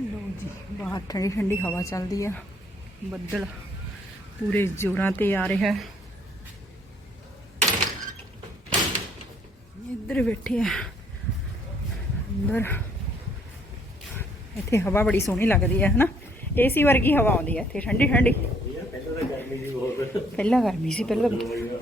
ਲੋ ਜੀ, ਬਾਹਰ ਠੰਡੀ ਠੰਡੀ ਹਵਾ ਚੱਲਦੀ ਆ। ਬੱਦਲ ਪੂਰੇ ਜ਼ੋਰਾਂ ਤੇ ਆ ਰਿਹਾ ਹੈ। ਇੱਧਰ ਬੈਠੇ ਆ। ਅੰਦਰ। ਇੱਥੇ ਹਵਾ ਬੜੀ ਸੋਹਣੀ ਲੱਗਦੀ ਹੈ ਹਨਾ? ਏਸੀ ਵਰਗੀ ਹਵਾ ਆਉਂਦੀ ਹੈ ਇੱਥੇ, ਠੰਡੀ ਠੰਡੀ। ਪਹਿਲਾਂ ਗਰਮੀ ਸੀ, ਪਹਿਲਾਂ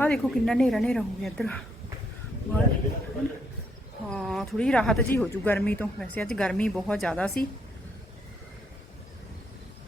ਆ ਦੇਖੋ ਕਿੰਨਾ ਹਨੇਰਾ ਹਨੇਰਾ ਹੋ ਗਿਆ ਇੱਧਰ। ਹਾਂ ਥੋੜੀ ਰਾਹਤ ਜੀ ਹੋ ਜੂ ਗਰਮੀ ਤੋਂ। ਵੈਸੇ ਅੱਜ ਗਰਮੀ ਬਹੁਤ ਜ਼ਿਆਦਾ ਸੀ।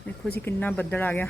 ਦੇਖੋ ਜੀ ਕਿੰਨਾ ਬੱਦਲ ਆ ਗਿਆ।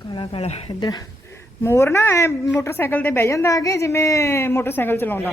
ਕਾਲਾ ਕਾਲਾ, ਇੱਧਰ। ਮੋਰ ਨਾ, ਐ ਮੋਟਰਸਾਈਕਲ ਤੇ ਬਹਿ ਜਾਂਦਾ ਆ ਕੇ ਜਿਵੇਂ ਮੋਟਰਸਾਈਕਲ ਚਲਾਉਂਦਾ।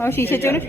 ਹਾਂ ਸ਼ੀਸ਼ੇ ਚ ਉਹਨੂੰ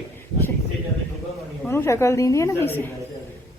ਉਹਨੂੰ ਸ਼ਕਲ ਦਿੰਦੀ ਹੈ ਨਾ ਸ਼ੀਸ਼ੇ।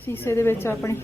ਸ਼ੀਸ਼ੇ ਦੇ ਵਿੱਚ ਆਪਣੀ।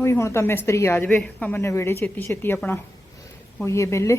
ਹੋਈ ਹੁਣ ਤਾਂ ਮਿਸਤਰੀ ਆ ਜਾਵੇ। ਕੰਮ ਨਵੇੜੇ ਛੇਤੀ ਛੇਤੀ ਆਪਣਾ ਹੋਈਏ ਵਿਹਲੇ।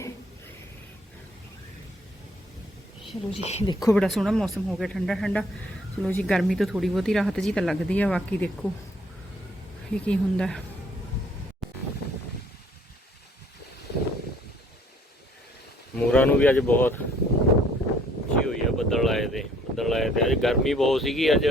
ਚਲੋ ਜੀ, ਦੇਖੋ ਬੜਾ ਸੋਹਣਾ ਮੌਸਮ ਹੋ ਗਿਆ, ਠੰਡਾ ਠੰਡਾ। ਚਲੋ ਜੀ, ਗਰਮੀ ਤੋਂ ਥੋੜੀ ਬਹੁਤੀ ਰਾਹਤ ਜੀ ਤਾਂ ਲੱਗਦੀ ਆ, ਬਾਕੀ ਦੇਖੋ। ਇਹ ਕੀ ਹੁੰਦਾ? ਮੋਰਾਂ ਨੂੰ ਵੀ ਅੱਜ ਬਹੁਤ ਖੁਸ਼ੀ ਹੋਈ ਆ ਬੱਦਲ ਆਏ ਤੇ ਬੱਦਲ ਆਏ ਤੇ ਅੱਜ ਗਰਮੀ ਬਹੁਤ ਸੀਗੀ, ਅੱਜ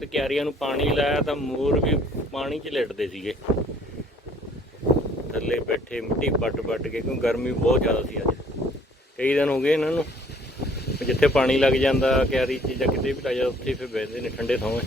ਤੇ ਕਿਆਰੀਆਂ ਨੂੰ ਪਾਣੀ ਲਾਇਆ ਤਾਂ ਮੋਰ ਵੀ ਪਾਣੀ 'ਚ ਲਿਟਦੇ ਸੀਗੇ। ਥੱਲੇ ਬੈਠੇ ਮਿੱਟੀ ਪੱਟ ਪੱਟ ਕੇ, ਕਿਉਂ ਗਰਮੀ ਬਹੁਤ ਜ਼ਿਆਦਾ ਸੀ ਅੱਜ। ਕਈ ਦਿਨ ਹੋ ਗਏ ਇਹਨਾਂ ਨੂੰ ਜਿੱਥੇ ਪਾਣੀ ਲੱਗ ਜਾਂਦਾ, ਕਿਆਰੀ 'ਚ ਜਾਂ ਕਿਤੇ ਵੀ ਲੱਗ ਜਾਂਦਾ, ਉੱਥੇ ਫਿਰ ਬਹਿੰਦੇ ਨੇ ਠੰਡੇ ਥਾਵੇਂ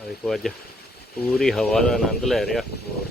ਆ ਦੇਖੋ ਅੱਜ ਪੂਰੀ ਹਵਾ ਦਾ ਆਨੰਦ ਲੈ ਰਿਹਾ ਮੋਰ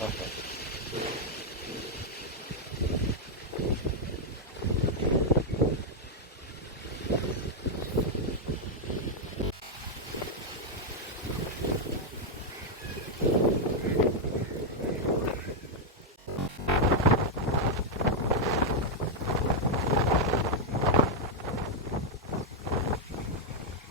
ਆਹਾ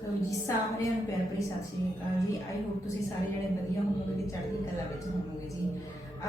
ਲਓ ਜੀ ਸਾਰਿਆਂ ਨੂੰ ਪਿਆਰ ਭਰੀ ਸਤਿ ਸ਼੍ਰੀ ਅਕਾਲ ਜੀ। ਆਈ ਹੋਪ ਤੁਸੀਂ ਸਾਰੇ ਜਣੇ ਵਧੀਆ ਹੋਵੋਗੇ ਤੇ ਚੜ੍ਹਦੀ ਕਲਾ ਵਿੱਚ ਹੋਵੋਗੇ ਜੀ।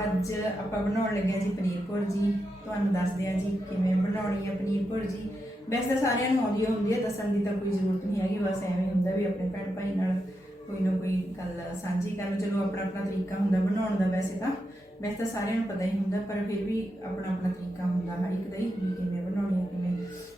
ਅੱਜ ਆਪਾਂ ਬਣਾਉਣ ਲੱਗੇ ਹਾਂ ਜੀ ਪਨੀਰ ਭੁਰਜੀ। ਤੁਹਾਨੂੰ ਦੱਸਦੇ ਆ ਜੀ ਕਿਵੇਂ ਬਣਾਉਣੀ ਹੈ ਪਨੀਰ ਭੁਰਜੀ। ਵੈਸੇ ਤਾਂ ਸਾਰਿਆਂ ਨੂੰ ਆਉਂਦੀ ਹੁੰਦੀ ਹੈ, ਦੱਸਣ ਦੀ ਤਾਂ ਕੋਈ ਜ਼ਰੂਰਤ ਨਹੀਂ ਹੈਗੀ। ਬਸ ਐਵੇਂ ਹੁੰਦਾ ਵੀ ਆਪਣੇ ਭੈਣ ਭਾਈ ਨਾਲ ਕੋਈ ਨਾ ਕੋਈ ਗੱਲ ਸਾਂਝੀ ਕਰਨ। ਚਲੋ ਆਪਣਾ ਆਪਣਾ ਤਰੀਕਾ ਹੁੰਦਾ ਬਣਾਉਣ ਦਾ ਵੈਸੇ ਤਾਂ। ਵੈਸੇ ਤਾਂ ਸਾਰਿਆਂ ਨੂੰ ਪਤਾ ਹੀ ਹੁੰਦਾ, ਪਰ ਫਿਰ ਵੀ ਆਪਣਾ ਆਪਣਾ ਤਰੀਕਾ ਹੁੰਦਾ, ਹਰ ਇੱਕ ਦਾ ਹੀ ਵੀ ਕਿਵੇਂ ਬਣਾਉਣੀ ਹੈ ਕਿਵੇਂ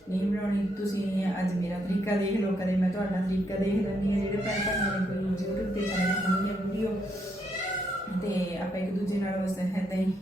ਨਹੀਂ ਬਣਾਉਣੀ। ਤੁਸੀਂ ਅੱਜ ਮੇਰਾ ਤਰੀਕਾ ਦੇਖ ਲਓ, ਕਦੇ ਮੈਂ ਤੁਹਾਡਾ ਤਰੀਕਾ ਦੇਖ ਲੈਂਦੀ ਹਾਂ, ਜਿਹੜੇ ਭੈਣ ਭਾਈਆਂ ਨੇ ਕੋਈ YouTube ਤੇ ਪਾਈ ਹੋਣੀ ਹੈ ਵੀਡੀਓ ਤੇ ਆਪਾਂ ਇੱਕ ਦੂਜੇ ਨਾਲ ਬਸ ਏਦਾਂ ਹੀ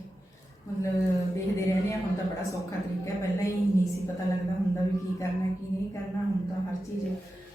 ਮਤਲਬ ਦੇਖਦੇ ਰਹਿੰਦੇ ਆ ਹੁਣ ਤਾਂ ਬੜਾ ਸੌਖਾ ਤਰੀਕਾ, ਪਹਿਲਾਂ ਹੀ ਨਹੀਂ ਸੀ ਪਤਾ ਲੱਗਦਾ ਹੁੰਦਾ ਵੀ ਕੀ ਕਰਨਾ, ਕੀ ਨਹੀਂ ਕਰਨਾ, ਹੁਣ ਤਾਂ ਹਰ ਚੀਜ਼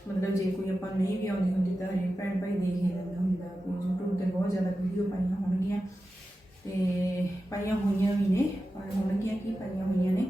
ਮਤਲਬ ਜੇ ਕੋਈ ਆਪਾਂ ਨਹੀਂ ਵੀ ਆਉਂਦੀ ਹੁੰਦੀ ਤਾਂ ਹਰੇਕ ਭੈਣ ਭਾਈ ਦੇਖ ਹੀ ਲੈਂਦਾ ਹੁੰਦਾ। ਕੋਈ YouTube ਤੇ ਬਹੁਤ ਜ਼ਿਆਦਾ ਵੀਡੀਓ ਪਾਈਆਂ ਹੋਣਗੀਆਂ। ਤੇ ਪਾਈਆਂ ਹੋਈਆਂ ਵੀ ਨੇ ਪਰ ਹੋਣਗੀਆਂ ਕੀ ਪਾਈਆਂ ਹੋਈਆਂ ਨੇ।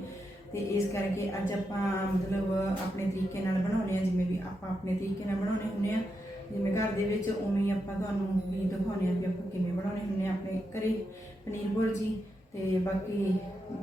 ਤੇ ਇਸ ਕਰਕੇ ਅੱਜ ਆਪਾਂ ਮਤਲਬ ਆਪਣੇ ਤਰੀਕੇ ਨਾਲ ਬਣਾਉਣੇ ਆ, ਜਿਵੇਂ ਵੀ ਆਪਾਂ ਆਪਣੇ ਤਰੀਕੇ ਨਾਲ ਬਣਾਉਣੇ ਹੁੰਦੇ ਆ। ਜਿਵੇਂ ਘਰ ਦੇ ਵਿੱਚ ਉਵੇਂ ਹੀ ਆਪਾਂ ਤੁਹਾਨੂੰ ਵੀ ਦਿਖਾਉਣੇ ਆ ਵੀ ਆਪਾਂ ਕਿਵੇਂ ਬਣਾਉਣੇ ਹੁੰਦੇ ਆ ਆਪਣੇ ਘਰੇ ਪਨੀਰ ਭੁਰਜੀ। ਤੇ ਬਾਕੀ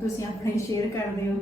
ਤੁਸੀਂ ਆਪਣੇ ਸ਼ੇਅਰ ਕਰਦੇ ਹੋ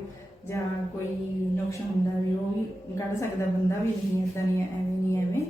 ਜਾਂ ਕੋਈ ਨੁਕਸ ਹੁੰਦਾ ਵੀ ਉਹ ਵੀ ਕੱਢ ਸਕਦਾ ਬੰਦਾ ਵੀ ਨਹੀਂ ਇਦਾਂ ਨਹੀਂ, ਐਵੇਂ ਨਹੀਂ, ਐਵੇਂ।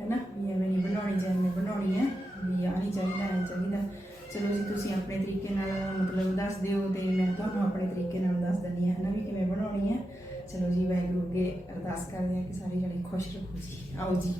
ਹੈਨਾ? ਵੀ ਐਵੇਂ ਨਹੀਂ ਬਣਾਉਣੀ ਜਿਵੇਂ ਬਣਾਉਣੀ ਹੈ, ਵੀ ਆ ਨਹੀਂ ਚਾਹੀਦਾ, ਐ ਚਾਹੀਦਾ। ਚਲੋ ਜੀ, ਤੁਸੀਂ ਆਪਣੇ ਤਰੀਕੇ ਨਾਲ ਮਤਲਬ ਦੱਸ ਦਿਓ ਤੇ ਮੈਂ ਤੁਹਾਨੂੰ ਆਪਣੇ ਤਰੀਕੇ ਨਾਲ ਦੱਸ ਦਿੰਦੀ ਹਾਂ ਨਾ ਵੀ ਕਿਵੇਂ ਬਣਾਉਣੀ ਹੈ। ਚਲੋ ਜੀ, ਵਾਹਿਗੁਰੂ ਅੱਗੇ ਅਰਦਾਸ ਕਰਦੇ ਹਾਂ ਕਿ ਸਾਰੇ ਜਣੇ ਖੁਸ਼ ਰਹੋ ਜੀ। ਆਓ ਜੀ।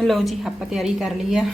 ਲਓ ਜੀ, ਆਪਾਂ ਤਿਆਰੀ ਕਰ ਲਈ ਆ।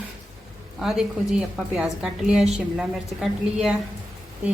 ਆ ਦੇਖੋ ਜੀ, ਆਪਾਂ ਪਿਆਜ਼ ਕੱਟ ਲਿਆ, ਸ਼ਿਮਲਾ ਮਿਰਚ ਕੱਟ ਲਈ ਆ ਤੇ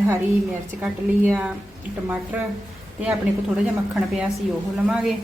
ਹਰੀ ਮਿਰਚ ਕੱਟ ਲਈ ਆ, ਟਮਾਟਰ ਤੇ ਆਪਣੇ ਕੋਲ ਥੋੜਾ ਜਿਹਾ ਮੱਖਣ ਪਿਆ ਸੀ, ਉਹ ਲਵਾਂਗੇ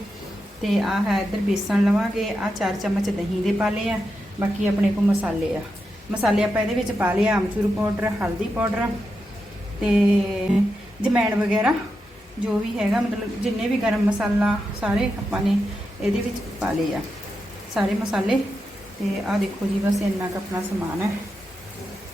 ਤੇ ਆ ਹੈ ਇੱਧਰ ਬੇਸਣ ਲਵਾਂਗੇ। ਆ 4 ਚਮਚ ਦਹੀਂ ਦੇ ਪਾ ਲਏ ਆ। ਬਾਕੀ ਆਪਣੇ ਕੋਲ ਮਸਾਲੇ ਆ। ਮਸਾਲੇ ਆਪਾਂ ਇਹਦੇ ਵਿੱਚ ਪਾ ਲਿਆ ਅਮਚੂਰ ਪਾਊਡਰ, ਹਲਦੀ ਪਾਊਡਰ ਤੇ ਜਮੈਣ ਵਗੈਰਾ, ਜੋ ਵੀ ਹੈਗਾ, ਮਤਲਬ ਜਿੰਨੇ ਵੀ ਗਰਮ ਮਸਾਲਾ ਸਾਰੇ ਆਪਾਂ ਨੇ ਇਹਦੇ ਵਿੱਚ ਪਾ ਲਏ ਆ। ਸਾਰੇ ਮਸਾਲੇ ਤੇ ਆਹ ਦੇਖੋ ਜੀ, ਬਸ ਇੰਨਾ ਕੁ ਆਪਣਾ ਸਮਾਨ ਹੈ।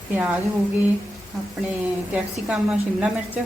ਪਿਆਜ਼ ਹੋ ਗਏ, ਆਪਣੇ ਕੈਪਸਿਕਮ, ਸ਼ਿਮਲਾ ਮਿਰਚ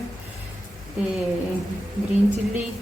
ਤੇ ਗ੍ਰੀਨ ਚਿੱਲੀ,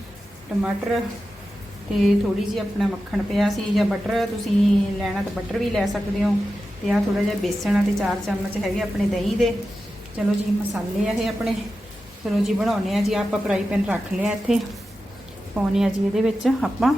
ਟਮਾਟਰ ਤੇ ਥੋੜੀ ਜਿਹੀ ਆਪਣਾ ਮੱਖਣ ਪਿਆ ਸੀ ਜਾਂ ਬਟਰ ਤੁਸੀਂ ਲੈਣਾ ਤਾਂ ਬਟਰ ਵੀ ਲੈ ਸਕਦੇ ਹੋ ਤੇ ਆ ਥੋੜਾ ਜਿਹਾ ਬੇਸਣ ਆ ਤੇ 4 ਚਮਚ ਹੈਗੇ ਆਪਣੇ ਦਹੀਂ ਦੇ। ਚਲੋ ਜੀ, ਮਸਾਲੇ ਆ ਇਹ ਆਪਣੇ। ਚਲੋ ਜੀ ਬਣਾਉਨੇ ਆ ਜੀ ਆਪਾਂ ਫਰਾਈ ਪੈਨ ਰੱਖ ਲਿਆ ਇੱਥੇ। ਪਾਉਨੇ ਆ ਜੀ ਇਹਦੇ ਵਿੱਚ ਆਪਾਂ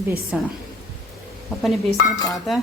ਬੇਸਣ। ਆਪਾਂ ਨੇ ਬੇਸਣ ਪਾਤਾ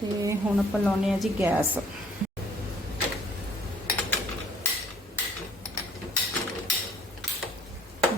ਤੇ ਹੁਣ ਆਪਾਂ ਲਾਉਨੇ ਆ ਜੀ ਗੈਸ।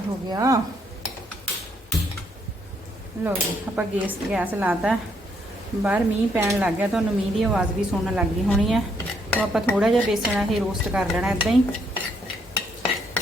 ਹੋ ਗਿਆ। ਲਓ ਜੀ, ਆਪਾਂ ਗੈਸ ਗੈਸ ਲਾਤਾ। ਬਾਹਰ ਮੀਂਹ ਪੈਣ ਲੱਗ ਗਿਆ, ਤੁਹਾਨੂੰ ਮੀਂਹ ਦੀ ਆਵਾਜ਼ ਵੀ ਸੁਣਨ ਲੱਗ ਗਈ ਹੋਣੀ ਹੈ। ਤਾਂ ਆਪਾਂ ਥੋੜਾ ਜਿਹਾ ਬੇਸਣ ਇਹ ਰੋਸਟ ਕਰ ਲੈਣਾ ਇਦਾਂ ਹੀ।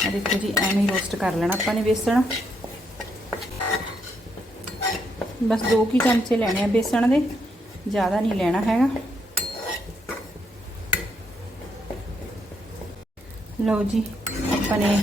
ਆ ਦੇਖੋ ਜੀ, ਐਵੇਂ ਹੀ ਰੋਸਟ ਕਰ ਲੈਣਾ ਆਪਾਂ ਨੇ ਬੇਸਣ। ਬਸ 2 ਕੀ ਚਮਚੇ ਲੈਣੇ ਆ ਬੇਸਣ ਦੇ, ਜ਼ਿਆਦਾ ਨਹੀਂ ਲੈਣਾ ਹੈਗਾ। ਲਓ ਜੀ, ਆਪਾਂ ਨੇ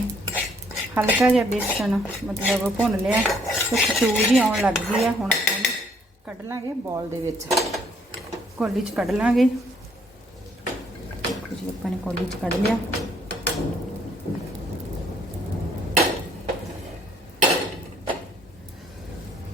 ਹਲਕਾ ਜਿਹਾ ਬੇਸਣ ਮਤਲਬ ਭੁੰਨ ਲਿਆ। ਤੇ ਖਸ਼ਬੂ ਜੀ ਆਉਣ ਲੱਗ ਗਈ ਆ, ਹੁਣ ਆਪਾਂ ਕੱਢ ਲਾਂਗੇ ਬੋਲ ਦੇ ਵਿੱਚ। ਕੋਲੀ 'ਚ ਕੱਢ ਲਾਂਗੇ। ਜੀ, ਆਪਾਂ ਨੇ ਕੋਲੀ 'ਚ ਕੱਢ ਲਿਆ।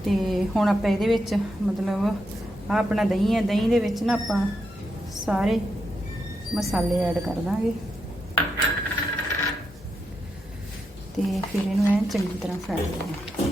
ਤੇ ਹੁਣ ਆਪਾਂ ਇਹਦੇ ਵਿੱਚ ਮਤਲਬ ਆ ਆਪਣਾ ਦਹੀਂ ਹੈ ਦਹੀਂ ਦੇ ਵਿੱਚ ਨਾ ਆਪਾਂ ਸਾਰੇ ਮਸਾਲੇ ਐਡ ਕਰ ਦਾਂਗੇ। ਤੇ ਫਿਰ ਇਹਨੂੰ ਐਨ ਚੰਗੀ ਤਰ੍ਹਾਂ ਫੈਟ ਦੇਣਾ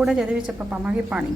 ਥੋੜਾ ਜਿਹਾ ਇਹਦੇ ਵਿੱਚ ਆਪਾਂ ਪਾਵਾਂਗੇ ਪਾਣੀ।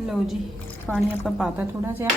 ਲਓ ਜੀ, ਪਾਣੀ ਆਪਾਂ ਪਾਤਾ ਥੋੜਾ ਜਿਹਾ।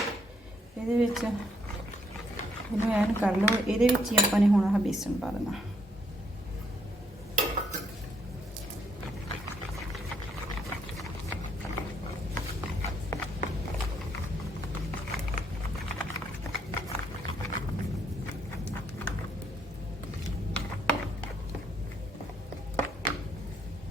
ਇਹਦੇ ਵਿੱਚ ਇਹਨੂੰ ਐਨ ਕਰ ਲਓ, ਇਹਦੇ ਵਿੱਚ ਹੀ ਆਪਾਂ ਨੇ ਹੁਣ ਆਹ ਬੇਸਣ ਪਾ ਦੇਣਾ।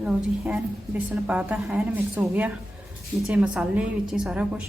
ਲਓ ਜੀ ਐਨ ਬੇਸਣ ਪਾਤਾ ਐਨ ਮਿਕਸ ਹੋ ਗਿਆ। ਵਿੱਚ ਮਸਾਲੇ, ਵਿੱਚ ਸਾਰਾ ਕੁਝ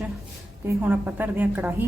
ਤੇ ਹੁਣ ਆਪਾਂ ਧਰਦੇ ਆ ਕੜਾਹੀ,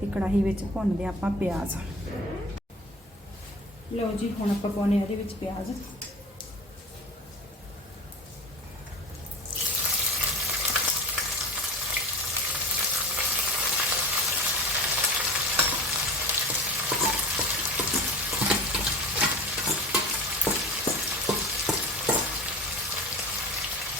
ਤੇ ਕੜਾਹੀ ਵਿੱਚ ਭੁੰਨਦੇ ਹਾਂ ਆਪਾਂ ਪਿਆਜ਼। ਲਓ ਜੀ, ਹੁਣ ਆਪਾਂ ਪਾਉਣੇ ਆ ਇਹਦੇ ਵਿੱਚ ਪਿਆਜ਼।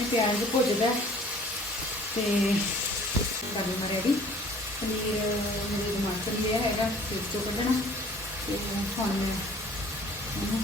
ਲਓ ਪਿਆਜ਼ ਭੁੱਜਦਾ ਤੇ ਬਾਕੀ ਮੈਂ ਰੈਡੀ ਪਨੀਰ, ਮੇਰੇ ਟਮਾਟਰ ਲਿਆ ਹੈਗਾ ਤੇ ਚੋਂ ਕੱਢਣਾ। ਤੇ ਹੁਣ ਮੈਂ ਇਹਨੂੰ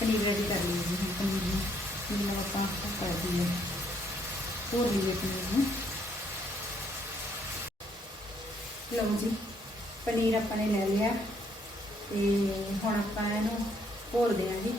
ਪਨੀਰ ਰੈਡੀ ਕਰ ਲਈ ਜੀ ਹੁਣ ਪਨੀਰ ਨੂੰ ਜਿੰਨਾ ਆਪਾਂ ਉਹ ਕਰ ਦਈਏ। ਹੋਰ ਲਈਏ ਪਨੀਰ ਨੂੰ। ਲਓ ਜੀ, ਪਨੀਰ ਆਪਾਂ ਨੇ ਲੈ ਲਿਆ। ਤੇ ਹੁਣ ਆਪਾਂ ਇਹਨੂੰ ਭੋਰ ਹਾਂ ਜੀ।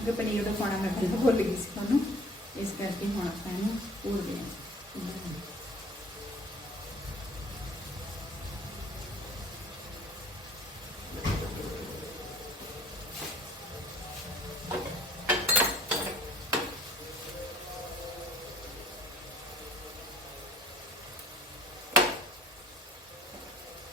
ਕਿਉਂਕਿ ਪਨੀਰ ਦਾ ਪਾਣਾ ਮੈਂ ਪਹਿਲਾਂ ਭੁੱਲ ਗਈ ਸੀ ਤੁਹਾਨੂੰ ਇਸ ਕਰਕੇ ਹੁਣ ਆਪਾਂ ਇਹਨੂੰ ਭੋਰਦੇ ਹਾਂ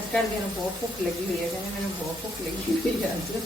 ਅੱਜ ਕੱਲ੍ਹ ਦੇ ਨੂੰ ਬਹੁਤ ਭੁੱਖ ਲੱਗੀ ਹੋਈ ਹੈ, ਕਹਿੰਦੇ ਮੈਨੂੰ ਬਹੁਤ ਭੁੱਖ ਲੱਗੀ ਹੋਈ ਹੈ ਅੱਜ।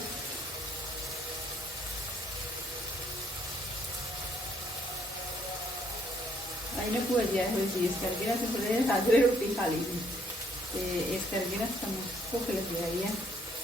ਆਈਨੇ ਭੂਆ ਜੀ ਆਏ ਹੋਏ ਸੀ ਇਸ ਕਰਕੇ ਨਾ ਅਸੀਂ ਥੋੜੇ ਸਾਜਰੇ ਰੋਟੀ ਖਾ ਲਈ ਸੀ। ਤੇ ਇਸ ਕਰਕੇ ਨਾ ਸਾਨੂੰ ਭੁੱਖ ਲੱਗੀ ਆਈ ਹੈ।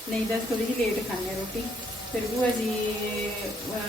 ਨਹੀਂ ਤਾਂ ਥੋੜੀ ਜਿਹੀ ਲੇਟ ਖਾਂਦੇ ਰੋਟੀ। ਫਿਰ ਭੂਆ ਜੀ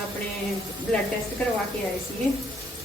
ਆਪਣੇ ਬਲੱਡ ਟੈਸਟ ਕਰਵਾ ਕੇ ਆਏ ਸੀਗੇ।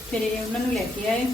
ਫਿਰ ਉਹਨਾਂ ਨੂੰ ਲੈ ਕੇ ਆਏ।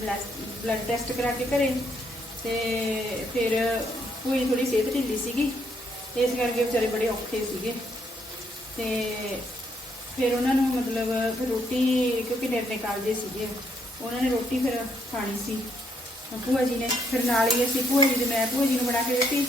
ਬਲੱਡ ਟੈਸਟ ਕਰਾ ਕੇ ਘਰੇ। ਤੇ ਫਿਰ ਭੂਆ ਜੀ ਥੋੜੀ ਸਿਹਤ ਢਿੱਲੀ ਸੀਗੀ, ਇਸ ਕਰਕੇ ਵਿਚਾਰੇ ਬੜੇ ਔਖੇ ਸੀਗੇ। ਤੇ ਫਿਰ ਉਹਨਾਂ ਨੂੰ ਮਤਲਬ ਫਿਰ ਰੋਟੀ, ਕਿਉਂਕਿ ਨਿਰਣੇ ਕਾਲਜੇ ਸੀਗੇ, ਉਹਨਾਂ ਨੇ ਰੋਟੀ ਫਿਰ ਖਾਣੀ ਸੀ। ਭੂਆ ਜੀ ਨੇ ਫਿਰ ਨਾਲ ਹੀ ਅਸੀਂ ਭੂਆ ਜੀ ਦੇ, ਮੈਂ ਭੂਆ ਜੀ ਨੂੰ ਬਣਾ ਕੇ ਦਿੱਤੀ,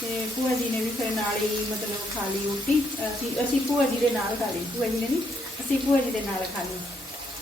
ਤੇ ਭੂਆ ਜੀ ਨੇ ਵੀ ਫਿਰ ਨਾਲ ਹੀ ਮਤਲਬ ਖਾ ਲਈ ਰੋਟੀ। ਅਸੀਂ ਅਸੀਂ ਭੂਆ ਜੀ ਦੇ ਨਾਲ ਖਾ ਲਈ, ਭੂਆ ਜੀ ਨੇ ਨਹੀਂ, ਅਸੀਂ ਭੂਆ ਜੀ ਦੇ ਨਾਲ ਖਾ ਲਈ।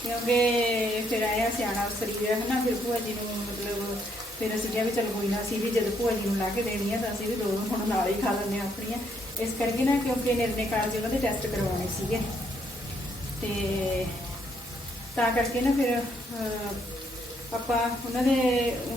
ਕਿਉਂਕਿ ਫਿਰ ਆਇਆ ਸਿਆਣਾ ਸਰੀਰ ਹੈ ਨਾ ਫਿਰ ਭੂਆ ਜੀ ਨੂੰ ਮਤਲਬ ਫਿਰ ਅਸੀਂ ਕਿਹਾ ਵੀ ਚਲ ਕੋਈ ਨਾ, ਅਸੀਂ ਵੀ ਜਦ ਭੂਆ ਜੀ ਨੂੰ ਲਾ ਕੇ ਦੇਣੀ ਆ ਤਾਂ ਅਸੀਂ ਵੀ ਦੋ ਦੋ ਹੁਣ ਨਾਲ ਹੀ ਖਾ ਲੈਂਦੇ ਹਾਂ ਆਪਣੀਆਂ। ਇਸ ਕਰਕੇ ਨਾ ਕਿਉਂਕਿ ਨਿਰਣੇ ਕਾਲ ਜੀ ਉਹਨਾਂ ਦੇ ਟੈਸਟ ਕਰਵਾਉਣੇ ਸੀਗੇ। ਤੇ ਤਾਂ ਕਰਕੇ ਨਾ ਫਿਰ ਆਪਾਂ ਉਹਨਾਂ ਦੇ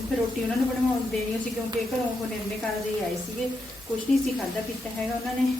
ਫਿਰ ਰੋਟੀ ਉਹਨਾਂ ਨੂੰ ਬਣਵਾਉਣ ਦੇਣੀ ਸੀ ਕਿਉਂਕਿ ਘਰੋਂ ਉਹ ਨਿਰਣੇ ਕਾਲ ਜੀ ਆਏ ਸੀਗੇ। ਕੁਝ ਨਹੀਂ ਸੀ ਖਾਦਾ ਪੀਤਾ ਹੈਗਾ ਉਹਨਾਂ ਨੇ।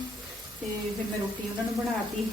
ਤੇ ਫਿਰ ਮੈਂ ਰੋਟੀ ਉਹਨਾਂ ਨੂੰ ਬਣਾਤੀ।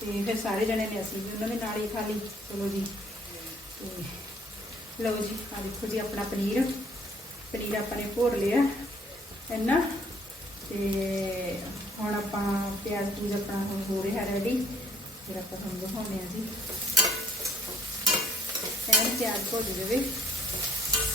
ਤੇ ਫਿਰ ਸਾਰੇ ਜਣੇ ਨੇ ਅਸੀਂ ਵੀ ਉਹਨਾਂ ਦੇ ਨਾਲ ਹੀ ਖਾ ਲਈ। ਚਲੋ ਜੀ। ਤੇ ਲਓ ਜੀ ਆ ਦੇਖੋ ਜੀ ਆਪਣਾ ਪਨੀਰ। ਪਨੀਰ ਆਪਾਂ ਨੇ ਭੋਰ ਲਿਆ ਇੰਨਾ। ਤੇ ਹੁਣ ਆਪਾਂ ਪਿਆਜ਼ ਪੂਜ ਆਪਣਾ ਹੁਣ ਹੋ ਰਿਹਾ ਰੈਡੀ ਫਿਰ ਆਪਾਂ ਤੁਹਾਨੂੰ ਦਿਖਾਉਂਦੇ ਆ ਜੀ। ਐਨ ਪਿਆਜ਼ ਭੁੱਜ ਜਾਵੇ।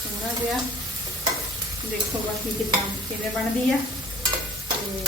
ਸੋਹਣਾ ਜਿਹਾ। ਦੇਖੋ ਬਾਕੀ ਕਿੱਦਾਂ, ਕਿਵੇਂ ਬਣਦੀ ਆ। ਤੇ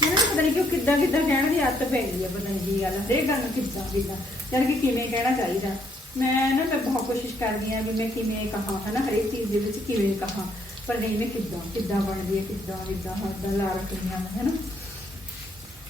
ਮੈਨੂੰ ਪਤਾ ਨਹੀਂ ਕਿਉਂ ਕਿੱਦਾਂ ਕਿੱਦਾਂ ਕਹਿਣ ਦੀ ਆਦਤ ਪੈ ਗਈ ਆ, ਪਤਾ ਨਹੀਂ ਗੱਲ ਹਰੇਕ ਗੱਲ ਨੂੰ ਕਿੱਦਾਂ ਕਿੱਦਾਂ ਯਾਰ ਕਿ ਕਿਵੇਂ ਕਹਿਣਾ ਚਾਹੀਦਾ। ਮੈਂ ਨਾ, ਮੈਂ ਬਹੁਤ ਕੋਸ਼ਿਸ਼ ਕਰਦੀ ਆ ਵੀ ਮੈਂ ਕਿਵੇਂ ਕਹਾਂ, ਹਨਾ, ਹਰੇਕ ਚੀਜ਼ ਦੇ ਵਿੱਚ ਕਿਵੇਂ ਕਹਾਂ। ਪਰ ਨਹੀਂ, ਮੈਂ ਕਿੱਦਾਂ ਕਿੱਦਾਂ ਬਣਦੀ ਹੈ, ਕਿੱਦਾਂ ਕਿੱਦਾਂ, ਹੱਦਾਂ, ਲਾ ਰੱਖੀਆਂ ਮੈਂ, ਹਨਾ।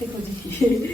ਦੇਖੋ ਜੀ,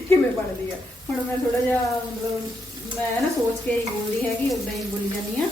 ਕਿਵੇਂ ਬਣਦੀ ਆ। ਹੁਣ ਮੈਂ ਥੋੜਾ ਜਿਹਾ, ਮਤਲਬ ਮੈਂ ਨਾ ਸੋਚ ਕੇ ਹੀ ਬੋਲਦੀ ਹੈਗੀ ਉਦਾਂ ਹੀ ਬੋਲੀ ਜਾਂਦੀ ਆ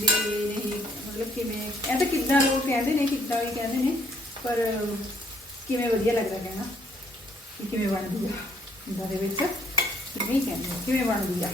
ਵੀ ਨਹੀਂ, ਮਤਲਬ ਕਿਵੇਂ, ਇਹ ਤਾਂ ਕਿੱਦਾਂ ਲੋਕ ਕਹਿੰਦੇ ਨੇ, ਕਿੱਦਾਂ ਵੀ ਕਹਿੰਦੇ ਨੇ, ਪਰ ਕਿਵੇਂ ਵਧੀਆ ਲੱਗਦਾ ਕਹਿਣਾ ਕਿ ਕਿਵੇਂ ਬਣਦੀ ਆ। ਇਦਾਂ ਦੇ ਵਿੱਚ ਕਿਵੇਂ ਕਹਿੰਦੇ ਕਿਵੇਂ ਬਣਦੀ ਆ।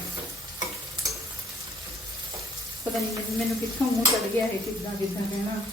ਪਤਾ ਨਹੀਂ ਮੈਨੂੰ- ਕਿੱਥੋਂ ਮੂੰਹ ਚੜ ਗਿਆ ਇਹ ਕਿੱਦਾਂ ਕਿੱਦਾਂ ਕਹਿਣਾ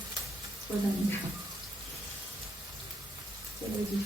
ਪਤਾ ਨਹੀਂ ਚਲੋ ਜੀ।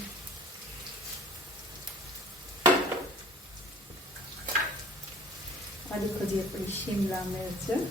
ਆ ਦੇਖੋ ਜੀ, ਆਪਣੀ ਸ਼ਿਮਲਾ ਮਿਰਚ।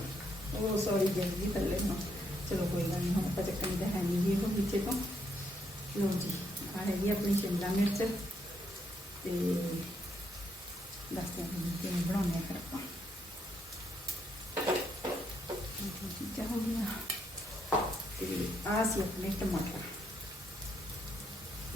ਉਹ ਸੌਰੀ ਜੀ ਥੱਲੇ ਨੂੰ। ਚਲੋ ਕੋਈ ਗੱਲ ਨਹੀਂ ਹੁਣ ਆਪਾਂ ਚੱਕਣੀ ਤਾਂ ਹੈ ਨਹੀਂ ਜੀ ਉਹ ਵਿੱਚੇ ਤੋਂ। ਲਓ ਜੀ ਆ ਹੈਗੀ ਆਪਣੀ ਸ਼ਿਮਲਾ ਮਿਰਚ। ਤੇ ਦੱਸਦੇ ਹਾਂ ਤੁਹਾਨੂੰ ਕਿਵੇਂ ਬਣਾਉਂਦੇ ਆ ਫਿਰ ਆਪਾਂ। ਚੀਜ਼ਾਂ ਹੋ ਗਈਆਂ। ਤੇ ਆ ਸੀ ਆਪਣੇ ਟਮਾਟਰ।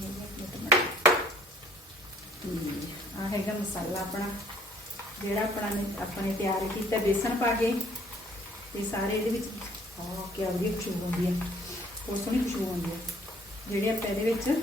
ਇਹ ਆਪਣੇ ਟਮਾਟਰ। ਆ ਹੈਗਾ ਮਸਾਲਾ ਆਪਣਾ, ਜਿਹੜਾ ਆਪਣਾ ਨੇ, ਆਪਾਂ ਨੇ ਤਿਆਰ ਕੀਤਾ ਬੇਸਨ ਪਾ ਕੇ। ਤੇ ਸਾਰੇ ਇਹਦੇ ਵਿੱਚ ਆ ਕੀ ਵਧੀਆ ਖੁਸ਼ਬੂ ਆਉਂਦੀ ਹੈ ਬਹੁਤ ਸੋਹਣੀ ਖੁਸ਼ਬੂ ਆਉਂਦੀ ਹੈ ਜਿਹੜੇ ਆਪਾਂ ਇਹਦੇ ਵਿੱਚ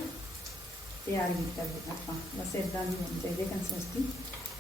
ਤਿਆਰ ਕੀਤਾ ਆਪਾਂ। ਬਸ ਇਦਾਂ ਦੀ ਹੋਣੀ ਚਾਹੀਦੀ ਕੰਸਿਸਟੈਂਸੀ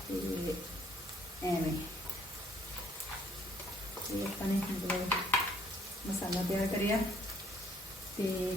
ਤੇ ਐਵੇਂ। ਇਹ ਆਪਾਂ ਨੇ ਮਤਲਬ ਮਸਾਲਾ ਤਿਆਰ ਕਰਿਆ ਤੇ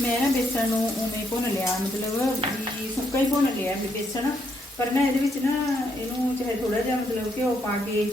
ਮੈਂ ਨਾ ਬੇਸਣ ਨੂੰ ਉਵੇਂ ਭੁੰਨ ਲਿਆ, ਮਤਲਬ ਵੀ ਸੁੱਕਾ ਹੀ ਭੁੰਨ ਲਿਆ ਵੀ ਬੇਸਣ। ਪਰ ਮੈਂ ਇਹਦੇ ਵਿੱਚ ਨਾ ਇਹਨੂੰ ਚਾਹੇ ਥੋੜਾ ਜਿਹਾ ਮਤਲਬ ਘਿਓ ਪਾ ਕੇ,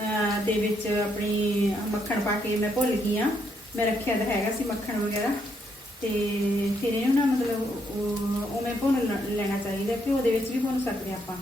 ਅਹ ਦੇ ਵਿੱਚ ਆਪਣੀ ਮੱਖਣ ਪਾ ਕੇ ਮੈਂ ਭੁੱਲ ਗਈ ਆ ਮੈਂ ਰੱਖਿਆ ਤਾਂ ਹੈਗਾ ਸੀ ਮੱਖਣ ਵਗੈਰਾ। ਤੇ ਫਿਰ ਇਹਨੂੰ ਨਾ ਮਤਲਬ ਉਹ- ਉਵੇਂ ਭੁੰਨ ਲੈਣਾ ਚਾਹੀਦਾ, ਘਿਓ ਦੇ ਵਿੱਚ ਵੀ ਭੁੰਨ ਸਕਦੇ ਹਾਂ ਆਪਾਂ।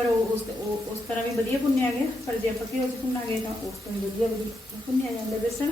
ਪਰ ਉਹ ਉਸ ਉਹ ਉਸ ਤਰ੍ਹਾਂ ਵੀ ਵਧੀਆ ਭੁੰਨਿਆ ਗਿਆ ਪਰ ਜੇ ਆਪਾਂ ਘਿਓ 'ਚ ਭੁੰਨਾਂਗੇ ਤਾਂ ਉਸ ਤੋਂ ਵੀ ਵਧੀਆ ਵਧੀਆ ਭੁੰਨਿਆ ਜਾਂਦਾ। ਬੇਸਣ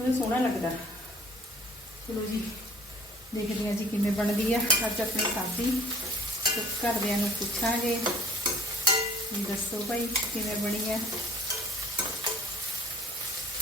ਉਹ ਸੋਹਣਾ ਲੱਗਦਾ। ਚਲੋ ਜੀ, ਦੇਖਦੇ ਹਾਂ ਜੀ ਕਿਵੇਂ ਬਣਦੀ ਆ। ਅੱਜ ਆਪਣੀ ਸਾਥੀ ਘਰਦਿਆਂ ਨੂੰ ਪੁੱਛਾਂਗੇ। ਦੱਸੋ ਭਾਈ, ਕਿਵੇਂ ਬਣੀ ਆ?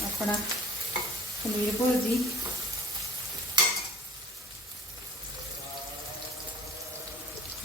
ਆਪਣਾ ਪਨੀਰ ਭੁਰਜੀ।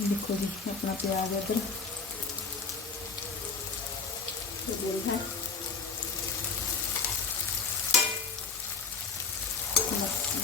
ਦੇਖੋ ਜੀ, ਆਪਣਾ ਪਿਆਜ਼ ਇੱਧਰ। ਇਹ ਬੋਲ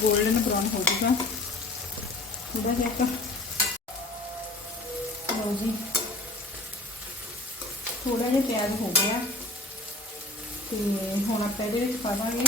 ਗੋਲਡਨ ਬ੍ਰਾਊਨ ਹੋ ਜਾਊਗਾ ਥੋੜਾ ਜਿਹਾ ਇੱਕ ਲਓ ਜੀ ਥੋੜਾ ਜਿਹਾ ਪਿਆਜ਼ ਹੋ ਗਿਆ ਤੇ ਹੁਣ ਆਪਾਂ ਇਹਦੇ ਵਿੱਚ ਪਾਵਾਂਗੇ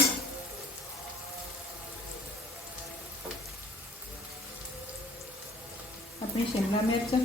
ਆਪਣੀ ਸ਼ਿਮਲਾ ਮਿਰਚ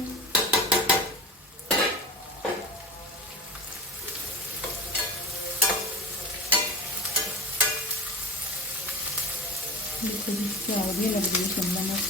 ਦੇਖੋ ਜੀ ਕਿਆ ਵਧੀਆ ਲੱਗਦੀ ਹੈ ਸ਼ਿਮਲਾ ਮਿਰਚ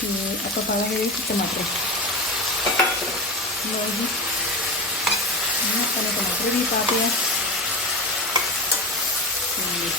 ਤੇ ਆਪਾਂ ਪਾ ਲਾਂਗੇ ਵਿੱਚ ਟਮਾਟਰ ਲਓ ਜੀ ਹੁਣ ਆਪਾਂ ਨੇ ਟਮਾਟਰ ਵੀ ਪਾ ਦਿਆ ਤੇ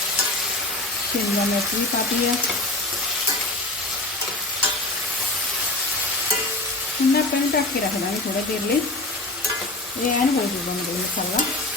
ਸ਼ਿਮਲਾ ਮਿਰਚ ਵੀ ਪਾ ਦਿਆ ਹੁਣ ਆਪਾਂ ਨੂੰ ਢੱਕ ਕੇ ਰੱਖ ਦਾਂਗੇ ਥੋੜਾ ਦੇਰ ਲਈ ਇਹ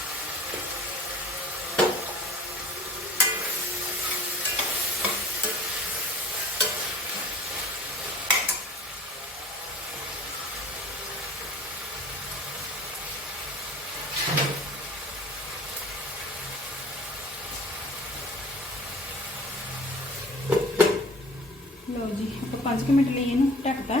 ਐਨ ਜੀ, ਆਪਾਂ 5 ਮਿੰਟ ਲਈ ਇਹਨੂੰ ਢੱਕਤਾ।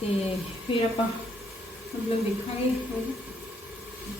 ਤੇ ਫਿਰ ਆਪਾਂ ਮਤਲਬ ਦੇਖਾਂਗੇ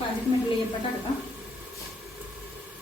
5 ਮਿੰਟ ਲਈ ਆਪਾਂ ਢੱਕਤਾ।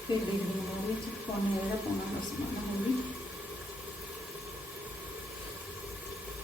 ਫਿਰ ਦੇਖਦੇ ਹਾਂ ਉਹਦੇ ਵਿੱਚ ਪਾਉਣਾ ਜਿਹੜਾ ਪਾਉਣਾ, ਬਸ ਮਾਨਾ ਹੋਈ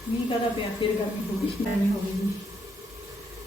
ਮੀਂਹ ਕਦਾ ਪਿਆ? ਫਿਰ ਗਰਮੀ ਹੋ ਗਈ ਗਰਮੀ ਹੋ ਗਈ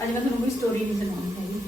ਅੱਜ ਮੈਂ ਤੁਹਾਨੂੰ ਕੋਈ ਸਟੋਰੀ ਨਹੀਂ ਸੁਣਾਉਣੀ ਹੈਗੀ।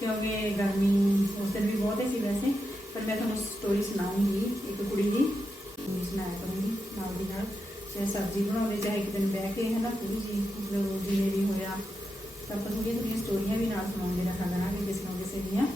ਕਿਉਂਕਿ ਗਰਮੀ ਉਸ ਦਿਨ ਵੀ ਬਹੁਤ ਹੀ ਸੀ ਵੈਸੇ, ਪਰ ਮੈਂ ਤੁਹਾਨੂੰ ਸਟੋਰੀ ਸੁਣਾਉਂਗੀ ਇੱਕ ਕੁੜੀ ਦੀ। ਨਹੀਂ ਸੁਣਾਇਆ ਕਰੂੰਗੀ, ਨਾਲ ਦੀ ਨਾਲ। ਚਾਹੇ ਸਬਜ਼ੀ ਬਣਾਉਂਦੇ, ਚਾਹੇ ਇੱਕ ਦਿਨ ਬਹਿ ਕੇ ਹੈ ਨਾ ਪੂਰੀ ਜੀ ਮਤਲਬ ਜਿਵੇਂ ਵੀ ਹੋਇਆ। ਤਾਂ ਆਪਾਂ ਥੋੜ੍ਹੀਆਂ ਥੋੜ੍ਹੀਆਂ ਸਟੋਰੀਆਂ ਵੀ ਨਾਲ ਸੁਣਾਉਂਦੇ ਰਹਾ ਕਰਾਂਗੇ ਕਿਸੇ ਨੂੰ ਕਿਸੇ ਦੀਆਂ।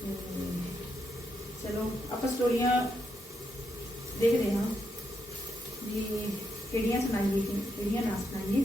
ਤੇ ਚਲੋ, ਆਪਾਂ ਸਟੋਰੀਆਂ ਦੇਖਦੇ ਹਾਂ ਵੀ ਕਿਹੜੀਆਂ ਸੁਣਾਈਏ ਕਿਹੜੀਆਂ ਨਾ ਸੁਣਾਈਏ।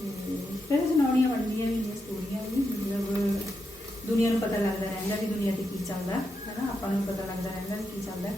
ਤੇ ਫਿਰ ਸੁਣਾਉਣੀਆਂ ਬਣਦੀਆਂ ਵੀ ਨੇ ਸਟੋਰੀਆਂ ਵੀ, ਮਤਲਬ ਦੁਨੀਆ ਨੂੰ ਪਤਾ ਲੱਗਦਾ ਰਹਿੰਦਾ ਵੀ ਦੁਨੀਆ ਤੇ ਕੀ ਚੱਲਦਾ ਹੈ ਨਾ ਆਪਾਂ ਨੂੰ ਪਤਾ ਲੱਗਦਾ ਰਹਿੰਦਾ ਵੀ ਕੀ ਚੱਲਦਾ।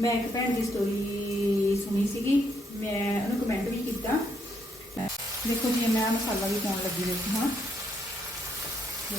ਮੈਂ ਇੱਕ ਭੈਣ ਦੀ ਸਟੋਰੀ ਸੁਣੀ ਸੀਗੀ। ਮੈਂ ਉਹਨੂੰ ਕਮੈਂਟ ਵੀ ਕੀਤਾ। ਦੇਖੋ ਜੀ, ਮੈਂ ਮਸਾਲਾ ਵੀ ਪਾਉਣ ਲੱਗੀ ਦੇਖੋ ਹਾਂ। ਤੇ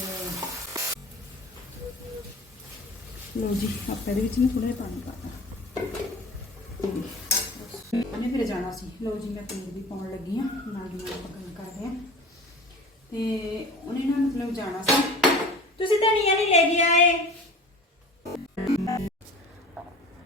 ਲੋ ਜੀ, ਆਪਾਂ ਇਹਦੇ ਵਿੱਚ ਨਾ ਥੋੜਾ ਜਿਹਾ ਪਾਣੀ ਪਾਤਾ ਉਹਨੇ ਫਿਰ ਜਾਣਾ ਸੀ। ਲੋ ਜੀ, ਮੈਂ ਪਨੀਰ ਵੀ ਪਾਉਣ ਲੱਗੀ ਆ ਨਾਲ ਦੀ ਨਾਲ ਆਪਾਂ ਗੱਲ ਰਹੇ ਆ ਤੇ ਉਹਨੇ ਨਾ ਮਤਲਬ ਜਾਣਾ ਸੀ। ਤੁਸੀਂ ਧਨੀਆ ਨਹੀਂ ਲੈ ਕੇ ਆਏ।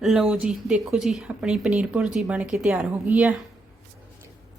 ਲਓ ਜੀ, ਦੇਖੋ ਜੀ, ਆਪਣੀ ਪਨੀਰ ਭੁਰਜੀ ਬਣ ਕੇ ਤਿਆਰ ਹੋ ਗਈ ਆ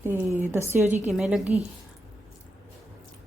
ਤੇ ਦੱਸਿਓ ਜੀ ਕਿਵੇਂ ਲੱਗੀ?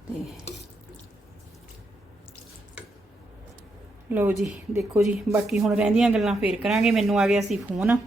ਤੇ ਲਓ ਜੀ, ਦੇਖੋ ਜੀ, ਬਾਕੀ ਹੁਣ ਰਹਿੰਦੀਆਂ ਗੱਲਾਂ ਫੇਰ ਕਰਾਂਗੇ। ਮੈਨੂੰ ਆ ਗਿਆ ਸੀ ਫੋਨ,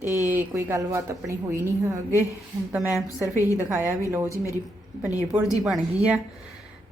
ਤੇ ਕੋਈ ਗੱਲਬਾਤ ਆਪਣੀ ਹੋਈ ਨਹੀਂ ਅੱਗੇ। ਹੁਣ ਤਾਂ ਮੈਂ ਸਿਰਫ ਇਹੀ ਦਿਖਾਇਆ ਵੀ ਲਓ ਜੀ, ਮੇਰੀ ਪਨੀਰ ਭੁਰਜੀ ਬਣ ਗਈ ਆ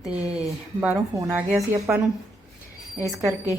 ਤੇ ਬਾਹਰੋਂ ਫੋਨ ਆ ਗਿਆ ਸੀ ਆਪਾਂ ਨੂੰ। ਇਸ ਕਰਕੇ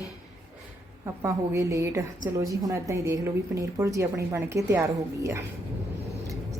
ਆਪਾਂ ਹੋ ਗਏ ਲੇਟ ਚਲੋ ਜੀ, ਹੁਣ ਇਦਾਂ ਹੀ ਦੇਖ ਲਓ ਵੀ ਪਨੀਰ ਭੁਰਜੀ ਆਪਣੀ ਬਣ ਕੇ ਤਿਆਰ ਹੋ ਗਈ ਆ।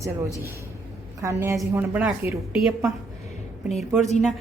ਚਲੋ ਜੀ ਖਾਣੇ ਆ ਜੀ ਹੁਣ ਬਣਾ ਕੇ ਰੋਟੀ ਆਪਾਂ। ਪਨੀਰ ਭੁਰਜੀ ਨਾਲ